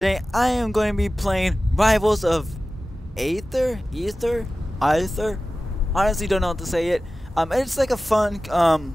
Today I am going to be playing Rivals of Aether, Ether, Ether. Honestly, don't know what to say it. Um, it's like a fun um,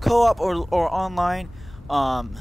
co-op or or online um,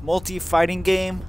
multi-fighting game.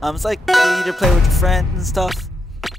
Um, it's like you either play with your friends and stuff.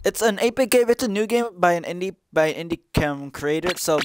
It's an 8-bit game. It's a new game by an indie by an indie cam creator. So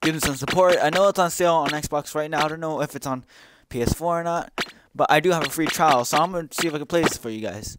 give them some support. I know it's on sale on Xbox right now. I don't know if it's on PS4 or not, but I do have a free trial. So I'm gonna see if I can play this for you guys.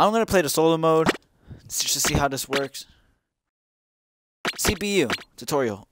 I'm gonna play the solo mode just to see how this works. CPU tutorial.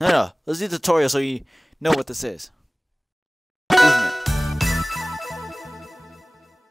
No, no, let's do tutorial so you know what this is.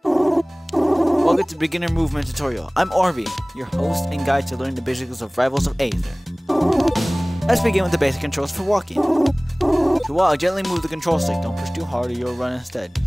Welcome to beginner movement tutorial. I'm Orby, your host and guide to learn the basics of Rivals of Aether. Let's begin with the basic controls for walking. To walk, gently move the control stick. Don't push too hard or you'll run instead.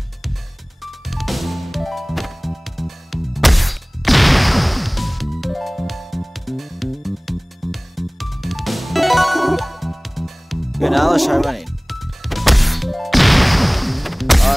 Good, now let's try running.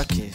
Okay.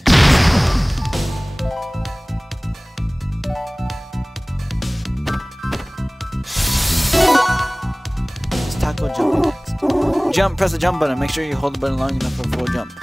Let's tackle jumping next. Jump, press the jump button. Make sure you hold the button long enough for full jump.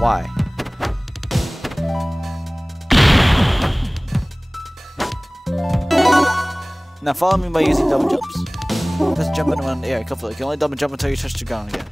Why? Now follow me by using double jumps. Press jump button one yeah. Carefully. You can only double jump until you touch the ground again.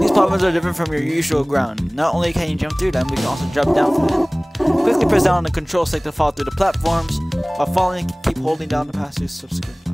These platforms are different from your usual ground. Not only can you jump through them, we can also jump down from them. Quickly press down on the control stick to fall through the platforms. While falling, keep holding down the pass to subsequent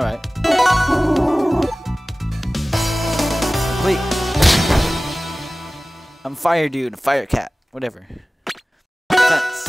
Alright. Complete. I'm fire dude, fire cat, whatever. Defense.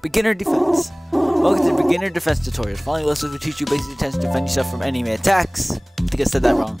Beginner defense. Welcome to beginner defense tutorials. Following lessons will teach you basic defense to defend yourself from enemy attacks. I think I said that wrong.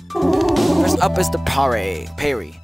First up is the parry. Parry.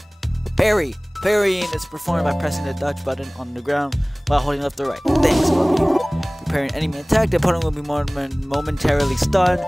Parry. Parrying is performed by pressing the dodge button on the ground while holding left or right. Thanks, Bobby. Preparing enemy attack, the opponent will be momentarily stunned,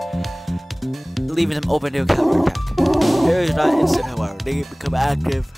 leaving them open to a counter attack. Parry is not instant, however. They become active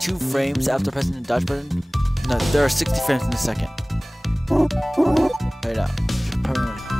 two frames after pressing the dodge button. No, there are 60 frames in a second. Right out. Permanent.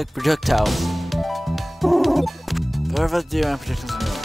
Like projectiles. Perfect deer and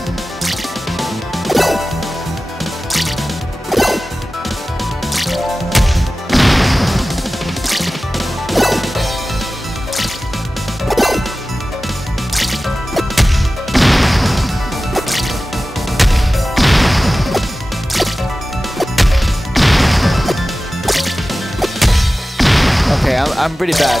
I'm, pretty bad.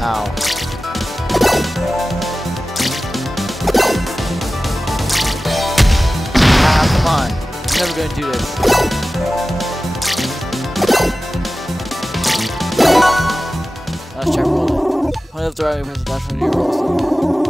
Ow. Ah, come on. I'm never gonna do this. Rolling. Hold up the right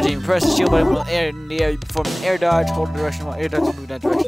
dodging, press the shield button while air in the air. You perform an air dodge, hold the direction while air dodge to move that direction.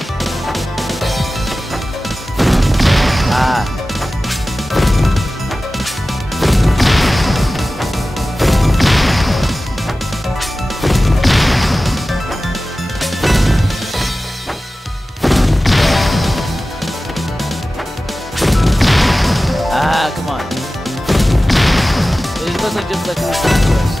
To us.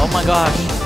Oh my gosh.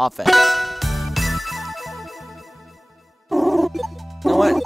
Offense. You know what?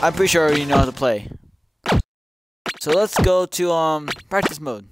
I'm pretty sure you already know how to play. So let's go to um practice mode.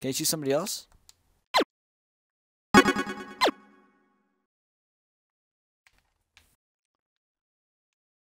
Can you choose somebody else?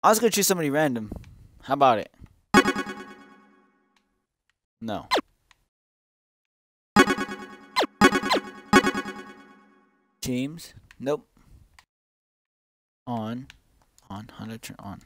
I was gonna choose somebody random. How about it? No. Teams? Nope. On. On. How to turn on?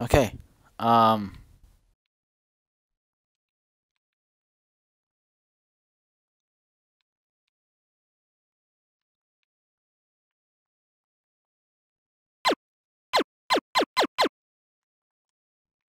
Okay. Um.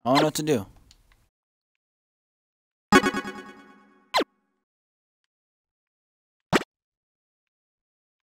I don't know what to do.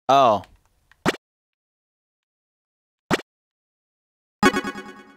Oh.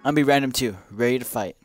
I'm be random too. Ready to fight.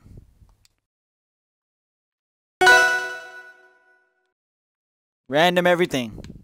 Random everything.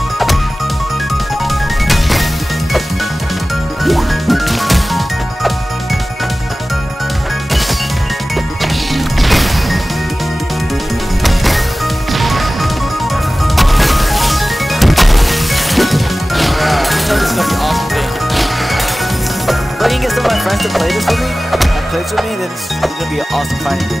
Friends to play this with me, and play with me, then it's, it's gonna be an awesome fighting game.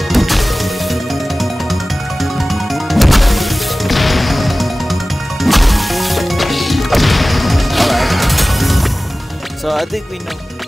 So I think we know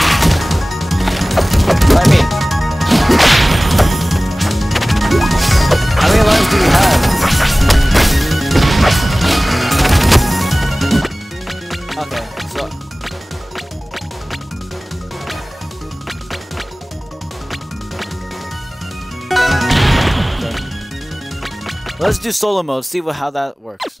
solo mode, see how that works.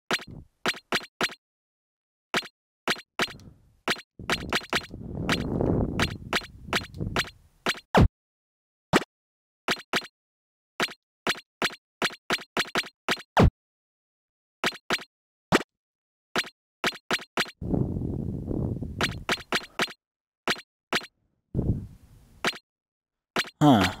Huh.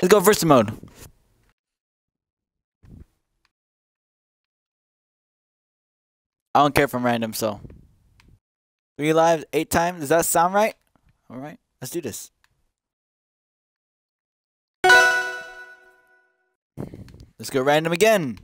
Let's go versus mode. I don't care if I'm random, so. Three lives, eight times. Does that sound right? Alright, let's do this. Let's go random again.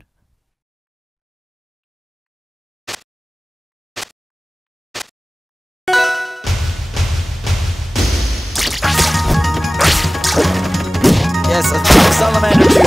Yes, a salamander too.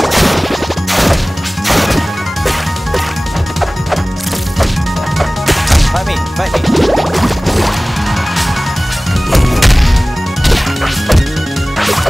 Fight me, fight me.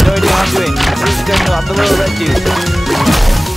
No idea what I'm doing. Please don't know, I'm little red dude.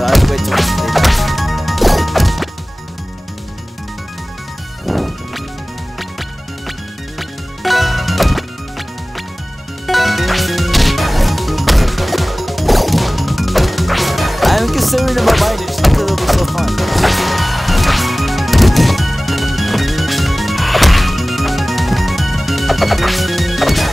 So I have to wait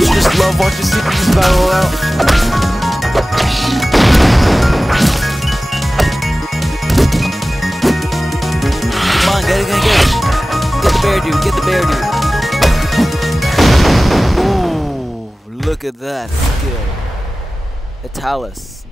Just love watching CPUs battle out? Come on, get it, get it, get it. Get the bear dude, get the bear dude. Ooh, look at that skill. Etalus.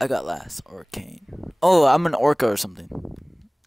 I got last, Orcane. Oh, I'm an Orca or something.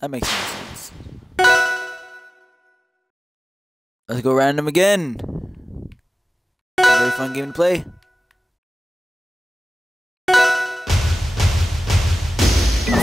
That makes more sense. Let's go random again. Very fun game to play.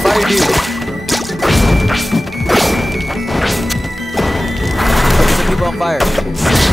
Fire dude. Some people on fire.